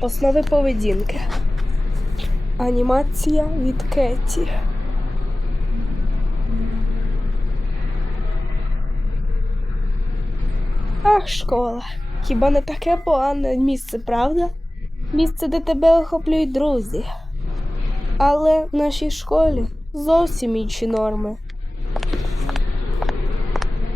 Основи поведінки. Анімація від Кеті. Ах, школа. Хіба не таке погане місце, правда? Місце, де тебе охоплюють друзі. Але в нашій школі зовсім інші норми.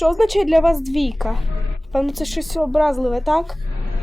Що означає для вас двійка? Певно, це щось образливе, так?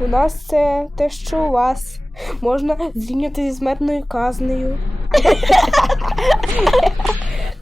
У нас це те, що у вас. Можна зрівняти зі смертною казнею.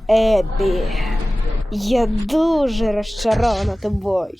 Ебі, я дуже розчарована тобою.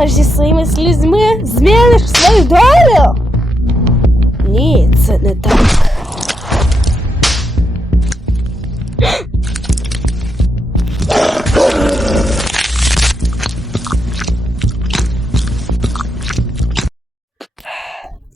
Думаєш, зі своїми слізьми зміниш свою долю? Ні, це не так.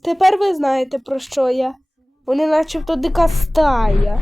Тепер ви знаєте, про що я. Вони начебто дика стая,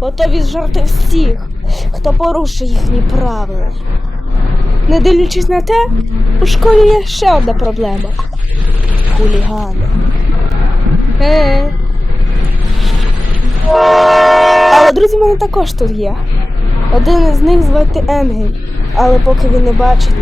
готові зжарти всіх, хто порушує їхні правила. Не дивлячись на те, у школі є ще одна проблема. Хулігани. Е. Але друзі в мене також тут є. Один із них звати Енгель, але поки він не бачить,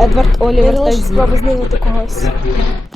Едвард Олівер теж спроби знайти когось.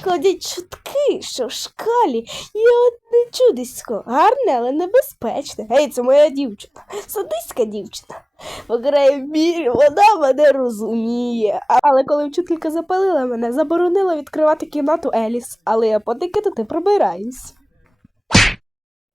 Ходять чутки, що в школі є одне чудисько, гарне, але небезпечне. Гей, це моя дівчина, садиська дівчина. В біль, вона мене розуміє. Але коли вчителька запалила мене, заборонила відкривати кімнату Еліс, але я потики туди пробираюсь.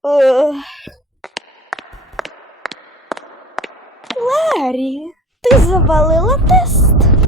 Ех. Ларі, ти завалила тест.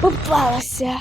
Попалася.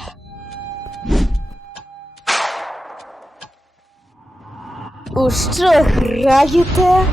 У що граєте?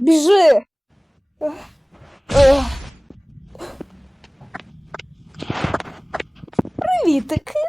Біжи. Ех. Привітики.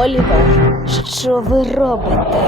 Олівер, що ви робите?